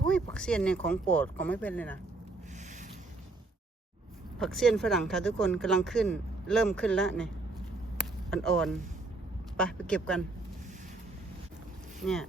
โอ้ยผักเสียนเนี่ยของโปรดของไม่เป็นเลยนะ ผักเสียนฝรั่งค่ะทุกคนกำลังขึ้น เริ่มขึ้นแล้วเนี่ยอ่อนๆไปไปเก็บกัน เนี่ย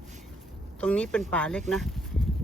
ตรงนี้เป็นป่าเล็กนะ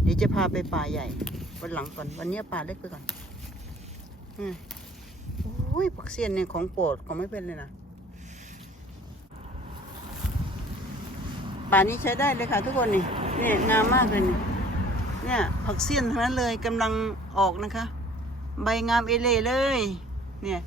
เดี๋ยวจะพาไปป่าใหญ่ วันหลังก่อน วันนี้ป่าเล็กไปก่อน อืมโอ้ยผักเสียนเนี่ยของโปรดของไม่เป็นเลยนะ ป่านี้ใช้ได้เลยค่ะ ทุกคนนี่นี่งามมากเลยนี่เนี่ยผักเสี้ยนทั้งนั้นเลยกำลังออกนะคะ ใบงามเอเล่เลย เนี่ย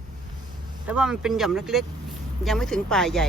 แต่ว่ามันเป็นหย่อมเล็กๆ ยังไม่ถึงป่าใหญ่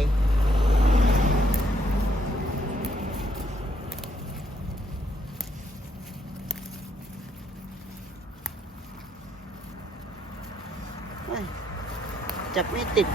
จับไม่ติด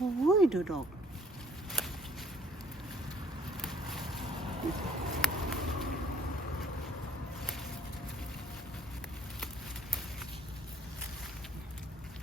โอ้ยดูดอก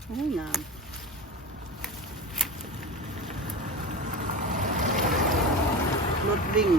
โอ้ยงามรถวิ่ง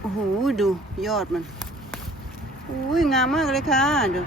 โอ้โห ดูยอดมันโอ้ยงามมากเลยค่ะ ดู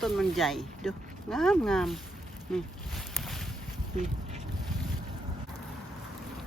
ต้นมันใหญ่ ดู งามงามนี่นี่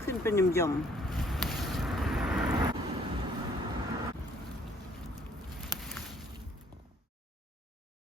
ขึ้นเป็นหย่อมๆ